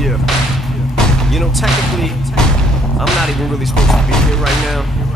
Yeah. You know, technically, I'm not even really supposed to be here right now.